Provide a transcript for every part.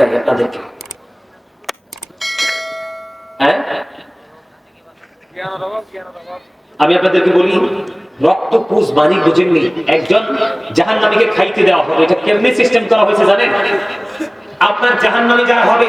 বুঝাই আপনাদেরকে হ্যাঁ? আমি আপনাদেরকে বলি, রক্ত পুষ বাণী বুঝেননি। একজন জাহান নামীকে খাইতে দেওয়া হবে। এটা কেমনি সিস্টেম করা হয়েছে জানেন? আপনার জাহান নামে যারা হবে,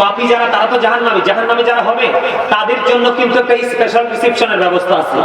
পাপি যারা, তারা তো জাহান নামে জাহান নামে যারা হবে, তাদের জন্য কিন্তু একটা স্পেশাল রিসেপশনের ব্যবস্থা আছে।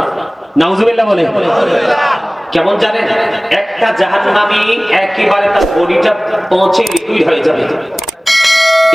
নাউজুবিল্লাহ বলে কেমন জানেন? একটা জাহান নামী একেবারে তার বডিটা পৌঁছে লিকুইড হয়ে যাবে।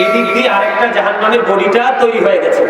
এদিক দিয়ে আরেকটা জাহান নামের বডিটা তৈরি হয়ে গেছে।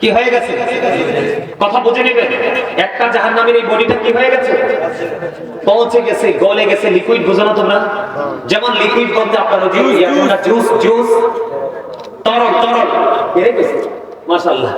কি হয়ে গেছে? কথা বুঝে নেবেন। একটা এই বডিটা কি হয়ে গেছে? পৌঁছে গেছে গলে গেছে লিকুইড বুঝো না তোমরা? যেমন লিকুইড বলতে আপনার জুস জুস তরল তরল। বেড়ে গেছে মাশাআল্লাহ।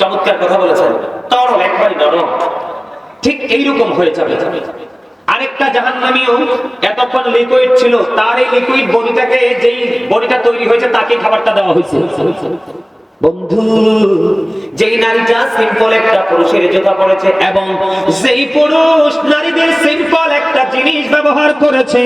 চমৎকার কথা বলেছেন। তরল একবারই নরম। ঠিক এইরকম হয়ে যাবে। আরেকটা জাহান্নামীও এতক্ষণ লিকুইড ছিল, তার এই লিকুইড বডিটাকে যেই বডিটা তৈরি হয়েছে তাকে খাবারটা দেওয়া হয়েছে। বন্ধু, যেই নারীটা সিম্পল একটা পুরুষের জোতা পড়েছে এবং যেই পুরুষ নারীদের সিম্পল একটা জিনিস ব্যবহার করেছে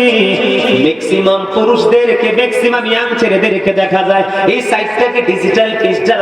ম্যাক্সিমাম পুরুষদেরকে ম্যাক্সিমাম ইয়াং ছেলেদেরকে দেখা যায়, এই সাইডটাকে ডিজিটাল ক্রিস্টাল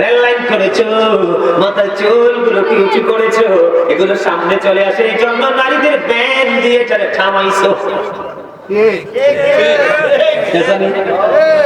রেল লাইন করেছ, মাথার চুলগুলোকে উঁচু করেছ, এগুলো সামনে চলে আসে, এই জন্য নারীদের ব্যান দিয়ে এটারে থামাইছো।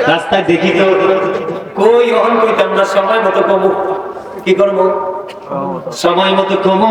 রাস্তায় দেখি তো কই অহন কইতাম না সময় মতো কমু। কি করব? সময় মতো কমু।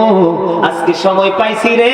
আজকে সময় পাইছি রে।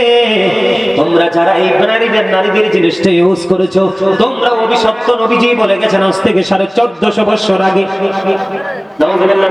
তোমরা যারা এই নারীদের নারীদের জিনিসটা ইউজ করেছ তোমরা অভিশপ্ত নবীজি বলে গেছেন আজ থেকে সাড়ে চোদ্দশো বছর আগে।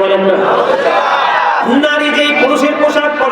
বলেন না। নারী যেই পুরুষের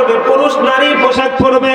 পোশাক পুরুষ নারী পোশাক পরবে।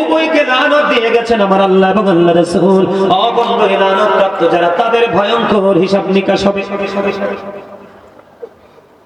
উভয়কে লানত দিয়ে গেছেন আমার আল্লাহ এবং আল্লাহ রাসূল। অবন্ধ লানত প্রাপ্ত যারা তাদের ভয়ঙ্কর হিসাব নিকাশ হবে।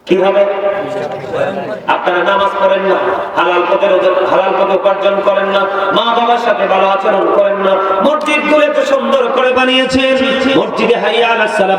কি হবে? আপনারা নামাজ পড়েন না, হালাল পথে হালাল পথে উপার্জন করেন না, মা বাবার সাথে ভালো আচরণ করেন না মসজিদ তো সুন্দর করে মসজিদে হাইয়া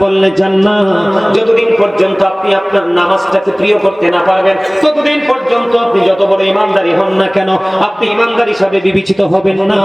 বললে, জান্নাত, যতদিন পর্যন্ত আপনি আপনার নামাজটাকে প্রিয় করতে না পারবেন, ততদিন পর্যন্ত আপনি যত বড় ইমানদারি হন না কেন, আপনি ইমানদার হিসাবে বিবেচিত হবেন না।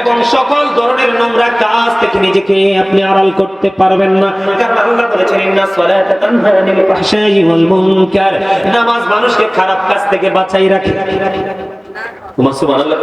এবং সকল ধরনের নোংরা কাজ থেকে নিজেকে আপনি আড়াল করতে পারবেন না। কারণ আল্লাহ বলেছেন সালাতা তানহা আনিল ফাহশাই ওয়াল মুনকার, নামাজ মানুষকে খারাপ কাজ থেকে বাঁচাই রাখে। তোমার সুবহানাল্লাহ।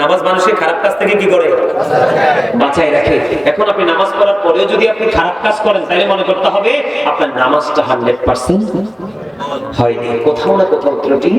নামাজ মানুষকে খারাপ কাজ থেকে কি করে? বাঁচাই রাখে। এখন আপনি নামাজ পড়ার পরেও যদি আপনি খারাপ কাজ করেন, তাহলে মনে করতে হবে আপনার নামাজটা হান্ড্রেড পার্সেন্ট হয়নি। কোথাও না কোথাও ত্রুটি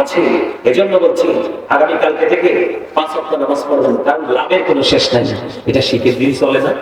আছে। এজন্য বলছি, আগামীকালকে থেকে পাঁচ ওয়াক্ত নামাজ পড়বেন, কারণ লাভের কোনো শেষ নাই। এটা শীতের দিন চলে না।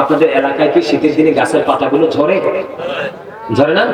আপনাদের এলাকায় কি শীতের দিনে গাছের পাতাগুলো ঝরে? ঝরে না?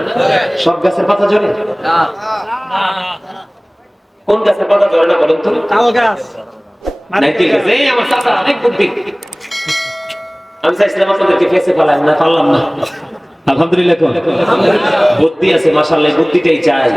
সব গাছের পাতা ঝরে? কোন গাছের পাতা ঝরে না বলেন তো? তাল গাছ। নাইকেল গাছ। এই আমার চাচা অনেক বুদ্ধি। আমি চাইছিলাম আপনাদেরকে ফেসে পালাই না পারলাম না। আলহামদুলিল্লাহ বুদ্ধি আছে মাশাআল্লাহ বুদ্ধিটাই চাই।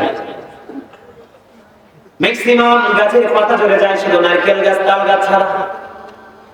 ম্যাক্সিমাম গাছের পাতা ঝরে যায় শুধু নারকেল গাছ তাল গাছ ছাড়া।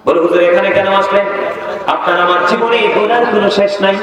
বলে হুজুর এখানে কেন আসলেন? আপনার আমার জীবনে কোনো শেষ নাই।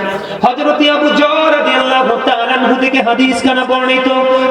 আবু থেকে হাদিস কানা বর্ণিত,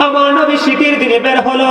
আমার নবী শীতের দিনে বের হলো।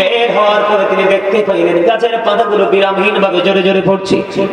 বের হওয়ার পরে তিনি দেখতে পাইলেন, গাছের পাতাগুলো বিরামহীন ভাবে জোরে জোরে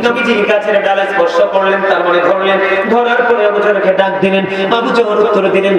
নবীজি গাছের ডালে স্পর্শ করলেন, তার মানে ধরলেন। ধরার পরে আবু জরকে ডাক দিলেন, আবু জর উত্তর দিলেন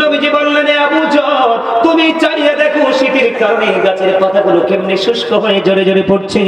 নবীজি বললেন আবু জর তুমি চাইয়ে দেখো শীতের কারণে গাছের পাতাগুলো কেমনে শুষ্ক হয়ে জোরে জোরে পড়ছে।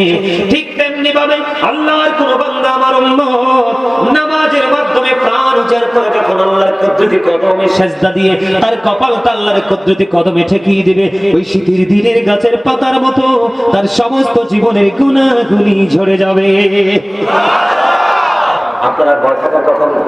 ঠিক তেমনি ভাবে আল্লাহর কোন বান্দা আমার নামাজের মাধ্যমে প্রাণ উচার করে যখন আল্লাহর কুদরতি কদমে সেজদা দিয়ে তার কপালটা আল্লাহর কুদরতি কদমে ঠেকিয়ে দিবে। ওই শীতের দিনের গাছের পাতার মতো তার সমস্ত জীবনের গুণাগুলি ঝরে যাবে। আপনারা ভয় থাকার কথা না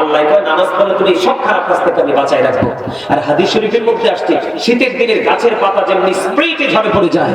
আল্লাহ নামাজ পড়লে তুমি সব খারাপ কাজ থেকে আমি বাঁচাই রাখব। আর হাদিস শরীফের মধ্যে আসছে, শীতের দিনের গাছের পাতা ঝরে পড়ে যায়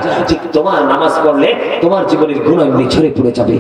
তোমার নামাজ পড়লে তোমার জীবনের গুণ এমনি ঝরে পড়ে যাবে।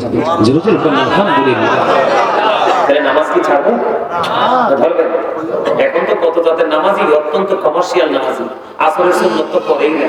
আলহামদুলিল্লাহ। নামাজ কি ছাড়বো? এখন তো কত জাতের নামাজি অত্যন্ত কমার্শিয়াল নামাজি। আসরের সুন্নত তো না।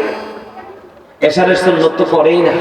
এশারের সুন্নত তো না।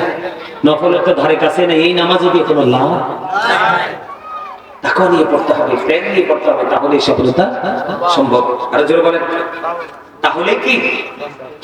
নফলের তো ধারে কাছে না এই নামাজ দিয়ে কোনো লাভ? টাকা নিয়ে পড়তে হবে নিয়ে পড়তে হবে, তাহলে সফলতা সম্ভব। আরও জোরে বলেন। তাহলে কি?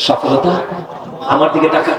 সফলতা আমার দিকে টাকা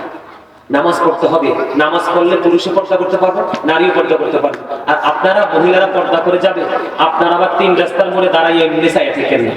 নামাজ পড়তে হবে। নামাজ পড়লে পুরুষও পর্দা করতে পারবে, নারীও পর্দা করতে পারবে। আর আপনারা মহিলারা পর্দা করে যাবে। আপনারা আবার তিন রাস্তার মোড়ে দাঁড়াইয়ে এমনি চাইয়া থাকেন না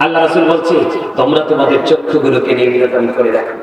আল্লাহ রাসুল বলছে, তোমরা তোমাদের চক্ষুগুলোকে নির্যাতন করে রাখো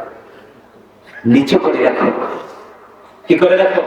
নিচু করে রাখো কি করে রাখো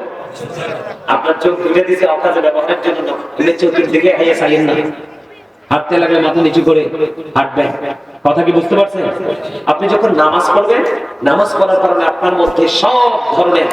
আপনার চোখ দুটো দিছে অকাজে ব্যবহারের জন্য না তুমি চতুর্দিকে হাইয়া চাইয়েন না। হাঁটতে লাগলে মাথা নিচু করে হাঁটবেন। কথা কি বুঝতে পারছেন? আপনি যখন নামাজ পড়বেন নামাজ পড়ার কারণে আপনার মধ্যে সব ধরনের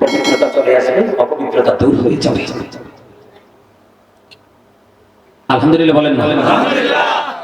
পবিত্রতা চলে আসবে অপবিত্রতা দূর হয়ে যাবে। আলহামদুলিল্লাহ বলেন না?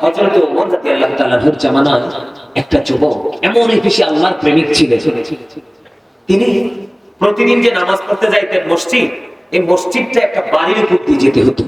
হযরত ওমর রাদিয়াল্লাহু তাআলার জামানায় একটা যুবক এমনই বেশি আল্লাহর প্রেমিক ছিলেন তিনি প্রতিদিন যে নামাজ পড়তে যাইতেন মসজিদ, এই মসজিদটা একটা বাড়ির উপর দিয়ে যেতে হতো।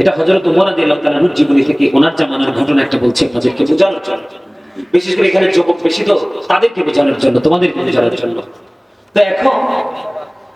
এটা হজরত ওমর রাদিয়াল্লাহু তাআলার জীবনী থেকে ওনার জামানার ঘটনা একটা বলছে আপনাদেরকে বোঝানোর জন্য। বিশেষ করে এখানে যুবক বেশি তো, তাদেরকে বোঝানোর জন্য, তোমাদেরকে বোঝানোর জন্য। তো এখন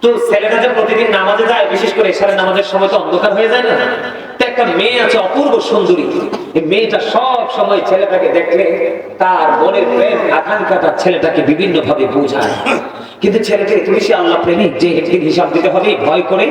তো ছেলেটা যে প্রতিদিন নামাজে যায়, বিশেষ করে এশারের নামাজের সময় তো অন্ধকার হয়ে যায় না? একটা মেয়ে আছে, অপূর্ব সুন্দরী। এই মেয়েটা সব সময় ছেলেটাকে দেখলে তার মনের প্রেম, আকাঙ্ক্ষাটা ছেলেটাকে বিভিন্ন ভাবে বোঝায়। কিন্তু ছেলেটা এত বেশি আল্লাহ প্রেমিক, যে একদিন হিসাব দিতে হবে, ভয় করে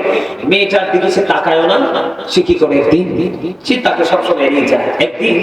মেয়েটার দিকে সে তাকায়ও না। সে কি করে? একদিন সে তাকে সবসময় এড়িয়ে যায়। একদিন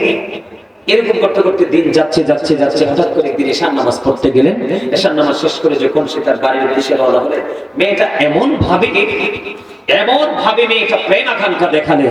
এরকম করতে করতে দিন যাচ্ছে যাচ্ছে যাচ্ছে, হঠাৎ করে একদিন এশার নামাজ পড়তে গেলেন। এশার নামাজ শেষ করে যখন সে তার বাড়ির উদ্দেশ্যে রওনা হলেন, মেয়েটা এমন ভাবে এমন ভাবে মেয়েটা প্রেম আকাঙ্ক্ষা দেখালে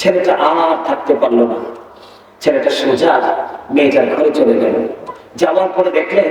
ছেলেটা আর থাকতে পারল না। ছেলেটা সোজা মেয়েটার ঘরে চলে গেল। যাওয়ার পরে দেখলে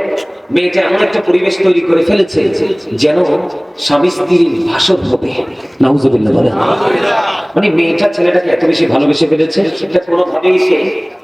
মেয়েটা এমন একটা পরিবেশ তৈরি করে ফেলেছে যেন স্বামী স্ত্রীর ভাষণ হবে। নাউজুবিল্লাহ বলে মানে মেয়েটা ছেলেটাকে এত বেশি ভালোবেসে ফেলেছে কোনোভাবেই সে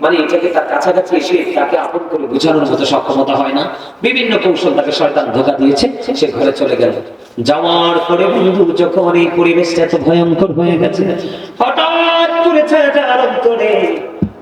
মানে এটাকে তার কাছাকাছি এসে তাকে আপন করে বোঝানোর মতো সক্ষমতা হয় না। বিভিন্ন কৌশল তাকে শয়তান ধোকা দিয়েছে, সে ঘরে চলে গেল। যাওয়ার পরে বন্ধু, যখন এই পরিবেশটা এত ভয়ঙ্কর হয়ে গেছে, হঠাৎ করে ছেলেটার অন্তরে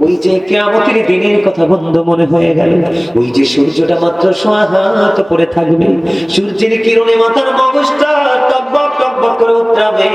ওই যে কেয়ামতের দিনের কথা বন্ধ মনে হয়ে গেল। ওই যে সূর্যটা মাত্র সোয়া হাত পরে থাকবে। সূর্যের কিরণে মাথার মগজটা টকবক টকবক করে উঠবে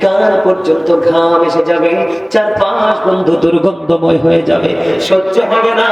কান পর্যন্ত ঘাম এসে যাবে। চার পাঁচ বন্ধ দুর্গন্ধময় হয়ে যাবে। সহ্য হবে না।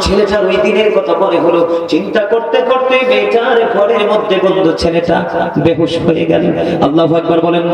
ছেলেটার ওই দিনের কথা মনে হলো। চিন্তা করতে করতে বেটার ঘরের মধ্যে বন্ধু ছেলেটা বেহুশ হয়ে গেল। আল্লাহ একবার বলেন।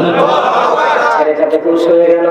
ছেলেটা বেহুশ হয়ে গেল।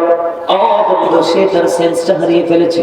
অবন্ধ সে তার সেন্সটা হারিয়ে ফেলেছে।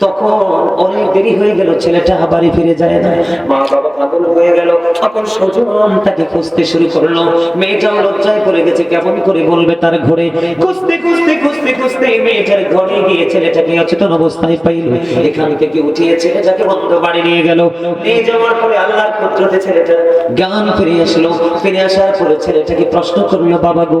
তখন অনেক দেরি হয়ে গেল, ছেলেটা বাড়ি ফিরে যায় না। মা বাবা পাগল হয়ে গেল। তখন সজন তাকে খুঁজতে শুরু করল। মেয়েটাও লজ্জায় পড়ে গেছে, কেমন করে বলবে তার ঘরে? খুঁজতে খুঁজতে খুঁজতে খুঁজতে মেয়েটার ঘরে গিয়ে ছেলেটাকে অচেতন অবস্থায় পাইল। এখান থেকে উঠিয়ে ছেলেটাকে বন্ধ বাড়ি নিয়ে গেল। নিয়ে যাওয়ার পরে আল্লাহর পুত্রতে ছেলেটা জ্ঞান ফিরে আসলো। ফিরে আসার পরে ছেলেটাকে প্রশ্ন করল, বাবা গো,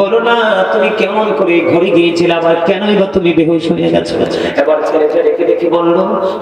বলো না, তুমি কেমন করে ঘরে গিয়েছিলে? আবার কেনই বা তুমি বেহুশ হয়ে গেছো? এবার ছেলেটা রেখে রেখে বলল,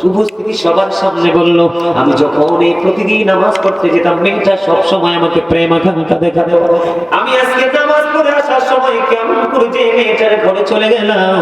উপস্থিতি সবার সামনে বলল, আমি যখন এই প্রতিদিন নামাজ পড়তে যেতাম, মেয়েটা সবসময় আমাকে প্রেম আকাঙ্ক্ষা দেখা দেব আমি আজকে নামাজ পড়ে সময় কেমন করে যে মেয়েটার ঘরে চলে গেলাম,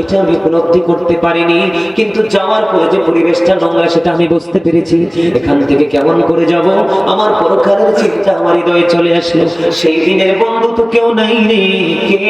এটা আমি উপলব্ধি করতে পারিনি। কিন্তু যাওয়ার পরে যে পরিবেশটা নোংরা, সেটা আমি বুঝতে পেরেছি। এখান থেকে কেমন করে যাব? আমার পরকালের চিন্তা আমার হৃদয়ে চলে আসলো। সেই দিনের বন্ধু তো কেউ নাই রে। কে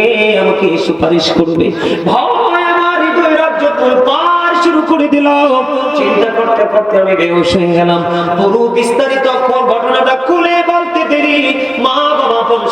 আমাকে সুপারিশ করবে? ভয় আমার হৃদয় রাজ্য পার শুরু করে দিলাম চিন্তা করতে করতে আমি বেহুশ হয়ে গেলাম। পুরো বিস্তারিত ঘটনাটা খুলে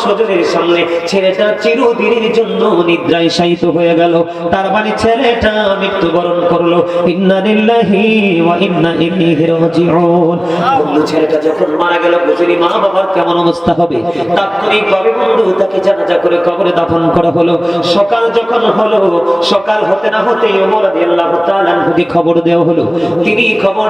স্বজনের সামনে ছেলেটা চিরদিনের জন্য নিদ্রায় শায়িত হয়ে গেল। তার মানে ছেলেটা মৃত্যুবরণ করল। ইন্না লিল্লাহি ওয়া ইন্না ইলাইহি রাজিউন। বন্ধু, ছেলেটা যখন মারা গেল, বুঝলি মা বাবার কেমন অবস্থা হবে? তাৎক্ষণিক ভাবে বন্ধু, তাকে জানাজা করে কবরে দাফন করা হলো। সকাল যখন হলো, সকাল হতে না হতে ওমর রাদিয়াল্লাহু তাআলা আনহুকে খবর দেওয়া হলো। তিনি খবর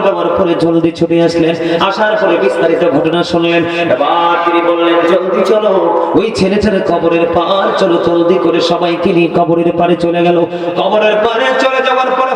দেওয়ার পরে জলদি ছুটে আসলেন। আসার পরে বিস্তারিত ঘটনা শুনলেন। এবার তিনি বললেন, জলদি চলো। ওই ছেলেটার কবরের পার চলো জলদি করে সবাইকে নিয়ে কবরের পারে চলে গেল। কবরের পারে চলে যাওয়ার পরে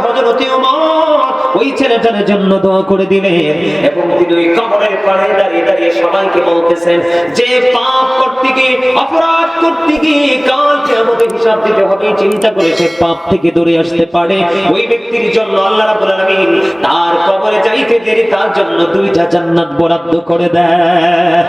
ওমর ওই ছেলেটার জন্য দোয়া করে দিলেন এবং তিনি ওই কবরের পারে দাঁড়িয়ে দাঁড়িয়ে সবাইকে বলতেছেন, যে পাপ করতে গিয়ে, অপরাধ করতে গিয়ে কালকে আমাদের হিসাব দিতে হবে চিন্তা করে সে পাপ থেকে দূরে আসতে পারে। ওই ব্যক্তির জন্য আল্লাহ রাব্বুল আলামিন তার কবরে যাইতে দেরি, তার জন্য দুইটা জান্নাত বরাদ্দ করে দেয়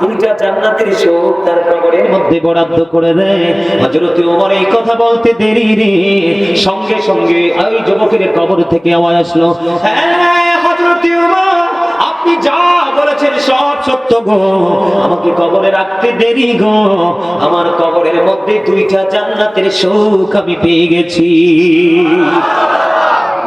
দুইটা জান্নাতের সুখ তার কবরের মধ্যে বরাদ্দ করে দেয়। হযরত ওমর এই কথা বলতে দেরি রে। সঙ্গে সঙ্গে ওই যুবকের কবর থেকে আওয়াজ আসলো হ্যাঁ হযরত মা আপনি যা বলেছেন সব সত্য গো। আমাকে কবরে রাখতে দেরি গো। আমার কবরের মধ্যে দুইটা জান্নাতের সুখ আমি পেয়ে গেছি।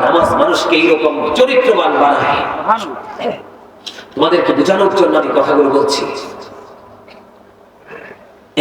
নামাজ মানুষকে এইরকম চরিত্রবান বানায়। তোমাদেরকে বোঝানোর জন্য আমি কথাগুলো বলছি।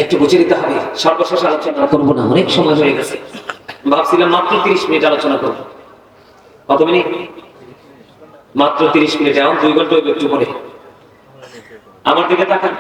একটু বুঝে নিতে হবে। সর্বশেষ আলোচনা করব না, অনেক সময় হয়ে গেছে। ভাবছিলাম মাত্র তিরিশ মিনিট আলোচনা করব। কত মিনিট? মাত্র তিরিশ মিনিট, এখন দুই ঘণ্টা একটু পরে। আমার দিকে তাকান।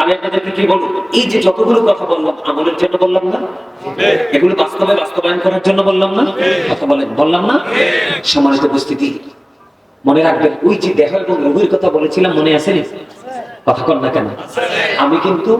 আমি আপনাদেরকে কি বলব? এই যে যতগুলো কথা বললাম, আমলের জন্য বললাম না? এগুলো বাস্তবে বাস্তবায়ন করার জন্য বললাম না? কথা বলেন, বললাম না? সম্মানিত উপস্থিতি, মনে রাখবেন, ওই যে দেহ এবং রুহের কথা বলেছিলাম, মনে আছে কথা কর না কেন? আমি কিন্তু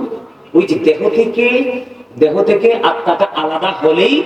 ওই যে দেহ থেকে দেহ থেকে আত্মাটা আলাদা হলেই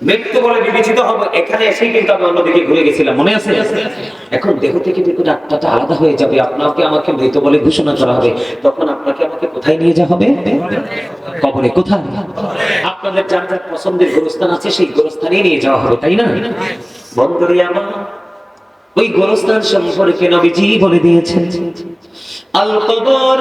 মৃত্যু বলে বিবেচিত হবে। এখানে এসেই কিন্তু আমি অন্যদিকে ঘুরে গেছিলাম। মনে আছে? এখন দেহ থেকে দেখুন আত্মাটা আলাদা হয়ে যাবে। আপনাকে আমাকে মৃত বলে ঘোষণা করা হবে। তখন আপনাকে আমাকে কোথায় নিয়ে যাওয়া হবে? কবরে। কোথায়? আপনাদের যার যার পছন্দের গোরস্থান আছে, সেই গোরস্থানেই নিয়ে যাওয়া হবে, তাই না? বন্ধুরি ওই গোরস্থান সম্পর্কে নবীজি বলে দিয়েছেন। আল কবর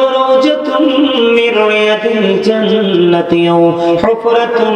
আও হুফরাতুন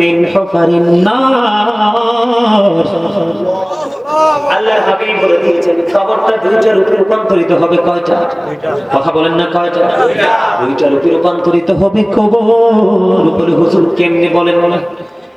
মিন হুফারিন নার। আল্লাহর হাবিব বলে দিয়েছেন, কবরটা দুইটা রূপে রূপান্তরিত হবে কয়টা? কথা বলেন না কয়টা? দুইটা রূপে রূপান্তরিত হবে কবর। উপরে হুজুর কেমনে বলেন না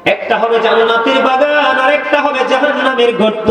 একটা হবে জান্নাতের বাগান আর একটা হবে জাহান্নামের গর্ত।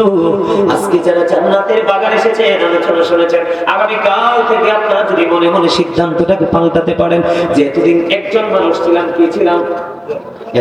আজকে যারা জান্নাতের বাগান এসেছেন, আলোচনা শুনেছেন আগামী কাল থেকে আপনারা যদি মনে মনে সিদ্ধান্তটাকে পাল্টাতে পারেন, যে এতদিন একজন মানুষ ছিলাম, কি ছিলাম?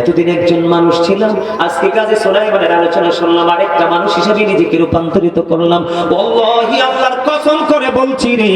এতদিন একজন মানুষ ছিলাম, আজকে কাজে সোলাইমানের আলোচনা শুনলাম, আরেকটা মানুষ হিসেবে নিজেকে রূপান্তরিত করলাম। ওয়াল্লাহি, আল্লাহর কসম করে বলছি রে,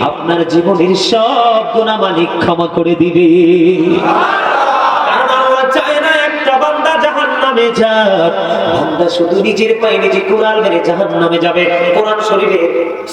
আপনার জীবনের সব গুনাহ মালিক ক্ষমা করে দিবে। জাহান্নামে যাক। বান্দা শুধু নিজের পায়ে নিজে কুড়াল মেরে জাহান্নামে যাবে। কোরআন শরীফে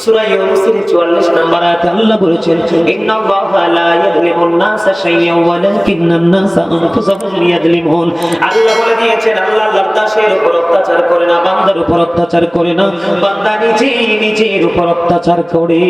সূরা ইউনূসের 44 নম্বর আয়াতে আল্লাহ বলেছেন, ইন্নাল্লাহা লা ইয়াযলিমুন নাসা শাইয়্যান ওয়ালাকিন্নান নাসা আনফুসাহুম ইয়াযলিমুন আল্লাহ বলে দিয়েছেন, আল্লাহ আল্লাহর দাসের উপর অত্যাচার করে না, বান্দার উপর অত্যাচার করে না। বান্দা নিজে নিজের উপর অত্যাচার করে।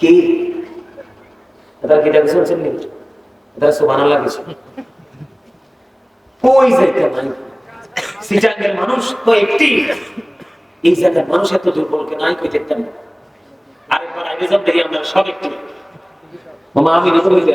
কি? এটা কি দেখছেন এটা সুবহানাল্লাহ কিছু। কই যাইতে মানুষ তো একটি। এই জায়গার মানুষ এত দুর্বলকে নাই কই আরেকবার আগে যাব দেখি আমরা সব একটি। মামা, আমি হইতে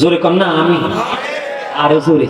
জোরে কর না, আমি। আরও জোরে।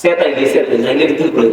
সেটাই গেছে নাইলে করে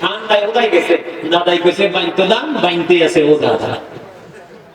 ঠান্ডায় উদাই গেছে। দাদাই কইছে বাইনতে দাম বাইনতে আছে, ও দাদা।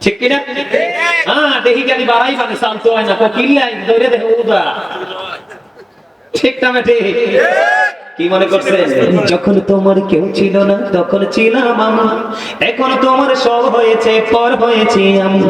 ঠিক কিনা? হ্যাঁ দেখি খালি বাড়াই মানে শান্ত হয় না। কিল্লাই ঠিক না বেটে যখন তোমার কেউ ছিল না, তখন ছিলাম আমি। এখন তোমার সব হয়েছে, পর হয়েছে আমি।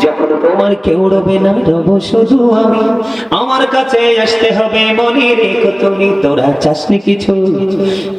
যখন তোমার কেউ রবে না, রব শুধু আমি। আমার কাছে আসতে হবে মনে রেখো তুমি। তোরা চাসনি কিছু?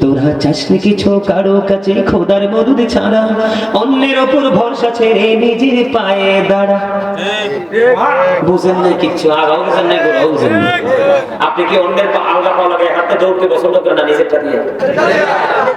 তোরা চাসনি কিছু? কারও কাছে খোদার মদুদ ছাড়া। অন্যের ওপর ভরসা ছেড়ে নিজের পায়ে দাঁড়া। বুঝেন না কিছু? আগাও বুঝেন না আপনি কি অন্যের আলগা পাওয়া লাগে? হাতে দৌড়তে পছন্দ না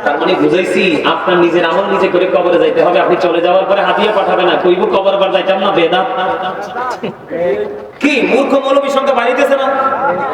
তার মানে বুঝাইছি, আপনার নিজের আমল নিজে করে কবরে যাইতে হবে, আপনি চলে যাওয়ার পরে হাতিয়ে পাঠাবে না কইব কবর বার যাইতাম না বেদাত কি, মূর্খ মৌলবীর সঙ্গে বাড়িতেছে না?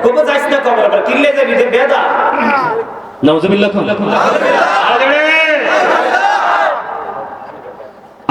কবে না কবর বার, কিনলে যাবি, যে বেদা।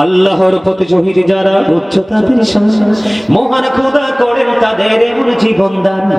আল্লাহর শহীদ যারা উচ্চ তাদের শান। মহান খোদা তাদের এমন জীবন দান।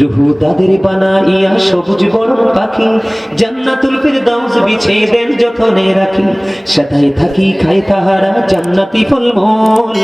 রুহু তাদের বানাইয়া সবুজ বড় পাখি। জান্নাতুল ফিরদাউস বিছিয়ে দেন যতনে রাখি। সাথে থাকি খাই তাহারা জান্নাতি ফল ফলমূল।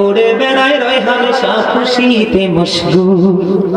ওরে বেড়ায় রয় হামেশা খুশিতে মশগুল।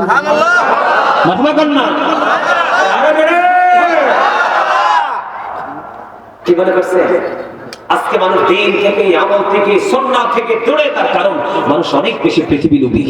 মাথা কন্যা কি মনে করছে? আজকে মানুষ দিন থেকে, আমল থেকে সন্না থেকে দূরে তার কারণ, মানুষ অনেক বেশি পৃথিবী লোভী।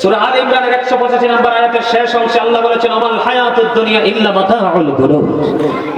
সূরা আলে ইমরানের 185 নম্বর আয়াতের শেষ অংশে আল্লাহ বলেছেন আমাল হায়াতুদ দুনিয়া ইল্লা মাতাউল গুরুর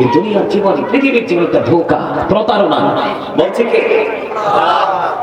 এই দুনিয়ার জীবন, পৃথিবীর জীবনটা ধোঁকা, প্রতারণা। বলছে কে?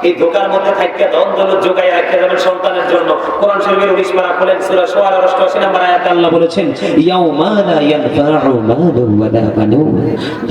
এই ধোকার মধ্যে থাকতে দ্বন্দ্ব যোগায় রাখতে যাবেন সন্তানের জন্য। কোরআন শরীফের 19 পারা খোলেন, সূরা শুআরা 88 নম্বর আয়াতে আল্লাহ বলেছেন, ইয়াউমা লা ইয়ানফাউ মালুন বানুন।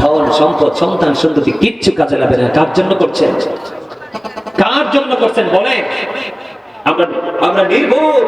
ধন, সম্পদ সন্তান সন্ততি কিচ্ছু কাজে লাগবে না। কার জন্য করছেন? কার জন্য করছেন বলেন? আমরা আমরা নির্ভুল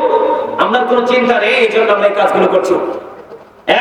আমরা কোনো চিন্তা নেই, এই জন্য আমরা এই কাজগুলো করছি।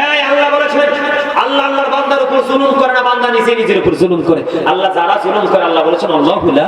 এই আল্লাহ বলেছেন, আল্লাহ আল্লাহর বান্দার উপর জুলুম করে না, বান্দা নিজে নিজের উপর জুলুম করে। আল্লাহ যারা জুলুম করে, আল্লাহ বলেছেন, আল্লাহু লা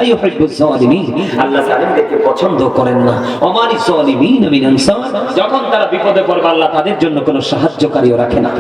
আল্লাহ জালিমদেরকে পছন্দ করেন না। ওমানি মিন আনসার। যখন তারা বিপদে পড়বে, আল্লাহ তাদের জন্য কোনো সাহায্যকারীও রাখে না।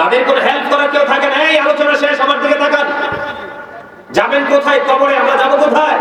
তাদের কোনো হেল্প করার কেউ থাকে না। এই আলোচনা শেষ, আমার দিকে তাকান। যাবেন কোথায়? কবরে? আমরা যাব কোথায়?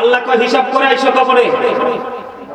আল্লাহ হিসাব করে আইসো কবরে।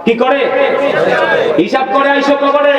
কি করে? হিসাব করে আইসো কবরে।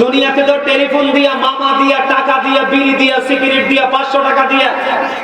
দুনিয়াতে তো টেলিফোন দিয়া, মামা দিয়া, টাকা দিয়া বিড়ি দিয়া, সিগারেট দিয়া, পাঁচশো টাকা দিয়া,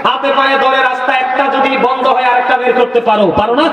হাতে পায়ে ধরে রাস্তা, একটা যদি বন্ধ হয়, আরেকটা বের করতে পারো। পারো না?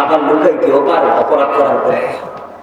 আবার লুকাইতেও পারো অপরাধ করার পরে।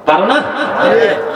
পারো না?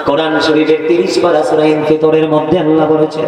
কোরআন শরীফের 30 পারা সূরা ইনফিতরের মধ্যে আল্লাহ বলেছেন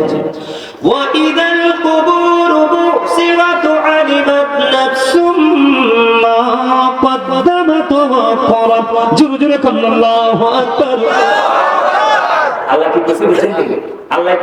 আল্লাহু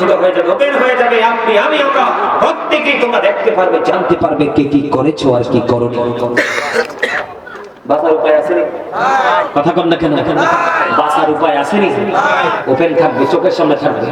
কি আল্লাহ হয়ে যাবে আপনি, আমি প্রত্যেকেই তোমরা দেখতে পারবে, জানতে পারবে কে কি করেছ আর কি করনি। বাঁচার উপায় আছে কথা কম না। কেন বাঁচার উপায় আছে ওপেন থাকবে, চোখের সামনে থাকবে।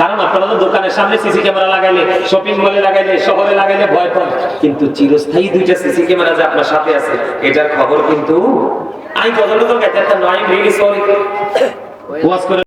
কারণ আপনারা তো দোকানের সামনে সিসি ক্যামেরা লাগাইলে, শপিং মলে লাগাইলে, শহরে লাগাইলে ভয় পান কিন্তু চিরস্থায়ী দুইটা সিসি ক্যামেরা যে আপনার সাথে আছে, এটার খবর কিন্তু আমি কত লোক নয় মিনিট সরি ওয়াজ করে